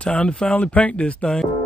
Time to finally paint this thing.